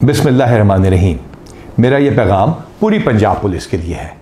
बिस्मिल्लाहिर्रहमानिर्रहीम। मेरा ये पैगाम पूरी पंजाब पुलिस के लिए है।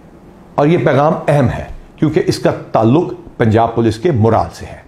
और ये पैगाम अहम है, क्योंकि इसका ताल्लुक पंजाब पुलिस के मुराल से है।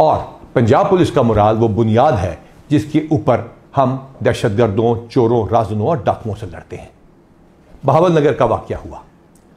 और पंजाब पुलिस का मुराल वो बुनियाद है, जिसके ऊपर हम दहशतगर्दों, चोरों, राजनों और डाकुओं से लड़ते हैं। बहावल नगर का वाक़ हुआ,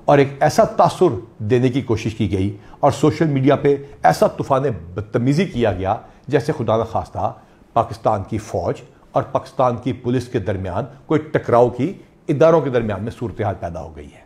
और एक ऐसा तासुर देने की कोशिश की गई, और सोशल मीडिया पर ऐसा तूफ़ान बदतमीज़ी किया गया, जैसे खुदा न खास्ता पाकिस्तान की फ़ौज और पाकिस्तान की पुलिस के दरमियान कोई टकराव की इदारों के दरमियान में सूरत हाल पैदा हो गई है।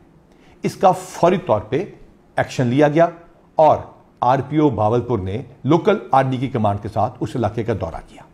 इसका फौरी तौर पर एक्शन लिया गया और आर पी ओ भावलपुर ने लोकल आर्मी की कमांड के साथ उस इलाके का दौरा किया।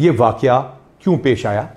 यह वाकया क्यों पेश आया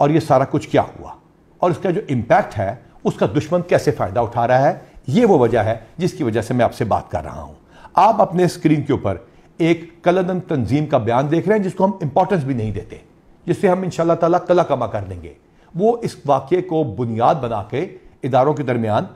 और यह सारा कुछ क्या हुआ और इसका जो इम्पैक्ट है, उसका दुश्मन कैसे फ़ायदा उठा रहा है यह वो वजह है जिसकी वजह से मैं आपसे बात कर रहा हूँ। आप अपने स्क्रीन के ऊपर एक कलदन तंजीम का बयान देख रहे हैं जिसको हम इंपॉर्टेंस भी नहीं देते। जिससे हम इन ताला कला कमा कर देंगे। वो इस वाक्य को बुनियाद बना के इदारों के दरमियान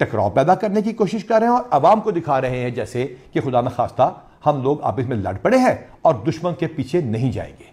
टकराव पैदा करने की कोशिश कर रहे हैं और आवाम को दिखा रहे हैं जैसे कि खुदा न खास्ता हम लोग आपस में लड़ पड़े हैं और दुश्मन के पीछे नहीं जाएँगे।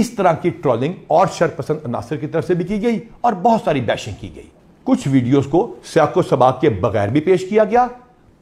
इस तरह की ट्रोलिंग और शरपसंद अनासर की तरफ़ से भी की गई और बहुत सारी बैशिंग की गई। कुछ वीडियोस को सियाको सबाक के बगैर भी पेश किया गया,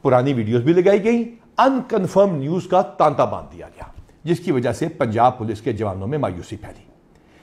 पुरानी वीडियोस भी लगाई गई, अनकन्फर्म न्यूज़ का तांता बाँध दिया गया। जिसकी वजह से पंजाब पुलिस के जवानों में मायूसी फैली।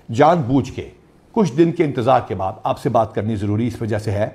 जानबूझ के कुछ दिन के इंतज़ार के बाद आपसे बात करनी ज़रूरी इस वजह से है,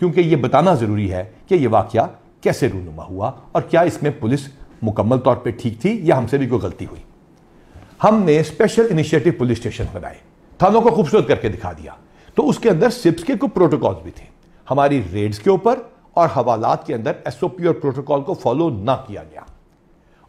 क्योंकि यह बताना ज़रूरी है कि यह वाक्य कैसे रूनुमा हुआ और क्या इसमें पुलिस मुकम्मल तौर पर ठीक थी या हमसे भी कोई गलती हुई। हमने स्पेशल इनिशिएटिव पुलिस स्टेशन बनाए, थानों को खूबसूरत करके दिखा दिया। तो उसके अंदर सिप्स के कुछ प्रोटोकॉल भी थे। हमारी रेड्स के ऊपर और हवालात के अंदर एसओपी और प्रोटोकॉल को फॉलो ना किया गया।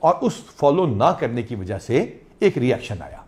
और उस फॉलो ना करने की वजह से एक रिएक्शन आया।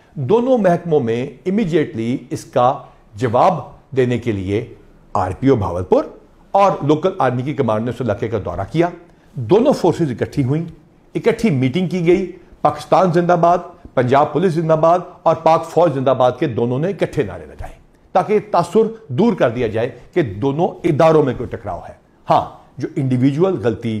दोनों महकमों में इमीडिएटली इसका जवाब देने के लिए आरपीओ भावलपुर और लोकल आर्मी की कमांड ने उस इलाके का दौरा किया। दोनों फोर्सेज इकट्ठी हुई। इकट्ठी मीटिंग की गई। पाकिस्तान जिंदाबाद, पंजाब पुलिस जिंदाबाद और पाक फौज जिंदाबाद के दोनों ने इकट्ठे नारे लगाए ताकि तासुर दूर कर दिया जाए कि दोनों इदारों में कोई टकराव है। हाँ, जो इंडिविजुअल गलती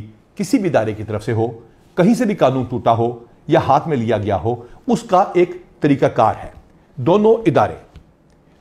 किसी भी इदारे की तरफ़ से हो कहीं से भी कानून टूटा हो या हाथ में लिया गया हो, उसका एक तरीकाकार है। दोनों इदारे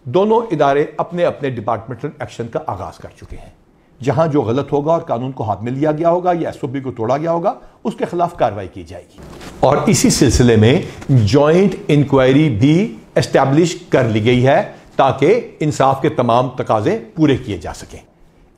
दोनों इदारे अपने अपने डिपार्टमेंटल एक्शन का आगाज़ कर चुके हैं। जहाँ जो गलत होगा और कानून को हाथ में लिया गया होगा या एसओपी को तोड़ा गया होगा, उसके खिलाफ कार्रवाई की जाएगी। और इसी सिलसिले में ज्वाइंट इंक्वायरी भी एस्टैब्लिश कर ली गई है ताकि इंसाफ के तमाम तकाजे पूरे किए जा सकें।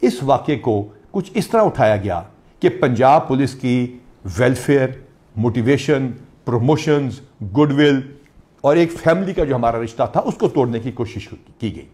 इस वाक्य को कुछ इस तरह उठाया गया कि पंजाब पुलिस की वेलफेयर मोटिवेशन प्रमोशंस गुडविल और एक फैमिली का जो हमारा रिश्ता था, उसको तोड़ने की कोशिश की गई।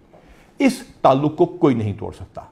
इस ताल्लुक को कोई नहीं तोड़ सकता।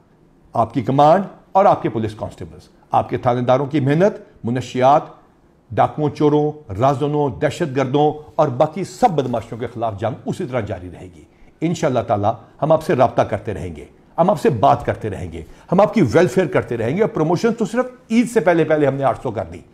आपकी कमांड और आपके पुलिस कांस्टेबल्स आपके थानेदारों की मेहनत मुनशियात डाकुओं, चोरों, राजनों दहशत गर्दों और बाकी सब बदमाशियों के खिलाफ जंग उसी तरह जारी रहेगी। इन ताला हम आपसे रबता करते रहेंगे। हम आपसे बात करते रहेंगे, हम आपकी वेलफेयर करते रहेंगे और प्रमोशन तो सिर्फ़ ईद से पहले पहले हमने 800 कर दी।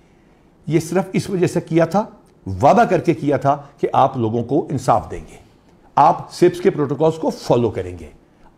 ये सिर्फ़ इस वजह से किया था, वादा करके किया था कि आप लोगों को इंसाफ देंगे। आप सिप्स के प्रोटोकॉल्स को फॉलो करेंगे।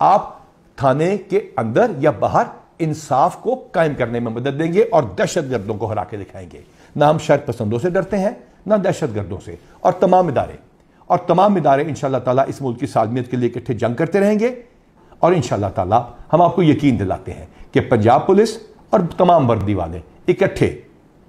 आप थाने के अंदर या बाहर इंसाफ को कायम करने में मदद देंगे और दहशत गर्दों को हरा के दिखाएँगे। ना हम शर पसंदों से डरते हैं, ना दहशत गर्दों से, और तमाम इदारे। और तमाम इदारे इन ताला, इस मुल्क की सालमियत के लिए इकट्ठे जंग करते रहेंगे। और इन ताला हम आपको यकीन दिलाते हैं कि पंजाब पुलिस और तमाम वर्दी वाले इकट्ठे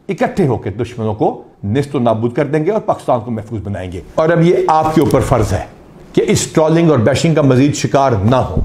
इकट्ठे होकर दुश्मनों को निस्त नाबूद कर देंगे और पाकिस्तान को महफूज बनाएँगे। और अब ये आपके ऊपर फ़र्ज़ है कि इस ट्रॉलिंग और बैशिंग का मजीद शिकार ना हो।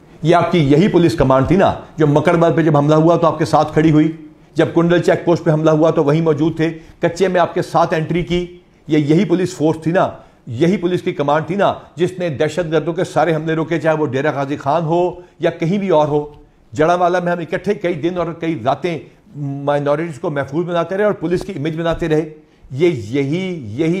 ये आपकी यही पुलिस कमांड थी ना, जो मकरबाद पे जब हमला हुआ तो आपके साथ खड़ी हुई। जब कुंडल चेक पोस्ट पे हमला हुआ तो वहीं मौजूद थे। कच्चे में आपके साथ एंट्री की। ये यही पुलिस फोर्स थी ना यही पुलिस की कमांड थी ना, जिसने दहशत गर्दों के सारे हमले रोके, चाहे वो डेरा गाजी खान हो या कहीं भी और हो। जड़ावाला में हम इकट्ठे कई दिन और कई रातें माइनॉरिटीज को महफूज बनाते रहे और पुलिस की इमेज बनाते रहे। ये यही यही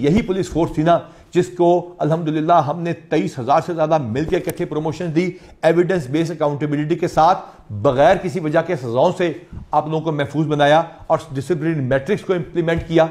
यही पुलिस फोर्स थी ना, जिसको अल्हम्दुलिल्लाह हमने तेईस हज़ार से ज़्यादा मिलकर इकट्ठे प्रमोशन दी एविडेंस बेस्ड अकाउंटेबिलिटी के साथ, बगैर किसी वजह के सजाओं से आप लोगों को महफूज बनाया और डिसिप्लिन मैट्रिक्स को इम्प्लीमेंट किया।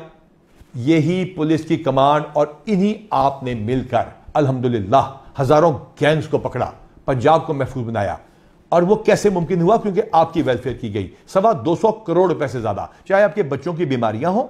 यही पुलिस की कमांड और इन्हीं आपने मिलकर, अल्हम्दुलिल्लाह, हज़ारों गैंग्स को पकड़ा, पंजाब को महफूज बनाया। और वो कैसे मुमकिन हुआ? क्योंकि आपकी वेलफेयर की गई। सवा दो सौ करोड़ रुपए से ज़्यादा। चाहे आपके बच्चों की बीमारियाँ हो,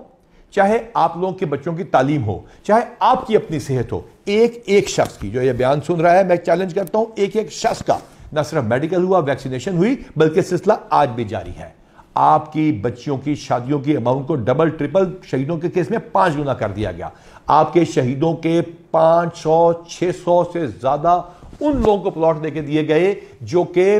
चाहे आप लोगों के बच्चों की तालीम हो, चाहे आपकी अपनी सेहत हो, एक एक शख्स की, जो ये बयान सुन रहा है, मैं चैलेंज करता हूँ, एक एक शख्स का। न सिर्फ़ मेडिकल हुआ वैक्सीनेशन हुई, बल्कि सिलसिला आज भी जारी है। आपकी बच्चियों की, शादियों की अमाउंट को डबल ट्रिपल शहीदों के केस में पाँच गुना कर दिया गया। आपके शहीदों के पाँच सौ, छह सौ से ज़्यादा उन लोगों को प्लॉट देके दिए गए, जो कि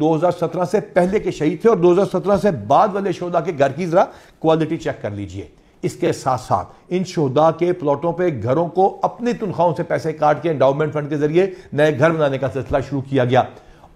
2017 से पहले के शहीद थे और 2017 से बाद वाले शोधा के घर की जरा क्वालिटी चेक कर लीजिए। इसके साथ साथ इन शोधा के प्लॉटों पे घरों को अपनी तनख्वाहों से पैसे काट के एंडाउमेंट फंड के ज़रिए नए घर बनाने का सिलसिला शुरू किया गया।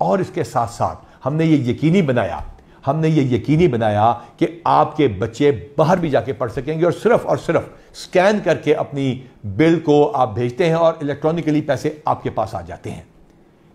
और इसके साथ साथ हमने ये यकीनी बनाया हमने ये यकीनी बनाया कि आपके बच्चे बाहर भी जाके पढ़ सकेंगे और सिर्फ़ और सिर्फ़ स्कैन करके अपनी बिल को आप भेजते हैं और इलेक्ट्रॉनिकली पैसे आपके पास आ जाते हैं।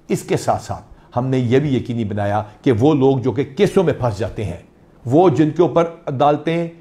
इसके साथ साथ हमने यह भी यकीनी बनाया कि वो लोग जो कि केसों में फंस जाते हैं, वो जिनके ऊपर अदालतें,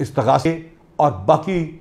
इस्तगासे और बाकी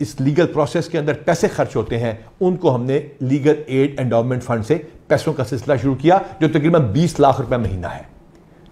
इस लीगल प्रोसेस के अंदर पैसे खर्च होते हैं, उनको हमने लीगल एड एंडाउमेंट फंड से पैसों का सिलसिला शुरू किया, जो तकरीबन 20 लाख रुपए महीना है।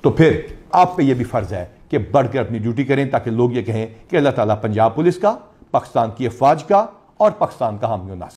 तो फिर आप पे यह भी फ़र्ज़ है कि बढ़कर अपनी ड्यूटी करें ताकि लोग ये कहें कि अल्लाह ताला पंजाब पुलिस का, पाकिस्तान की अफवाज का और पाकिस्तान का हामियों नासिर